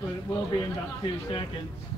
But it will be in about two seconds.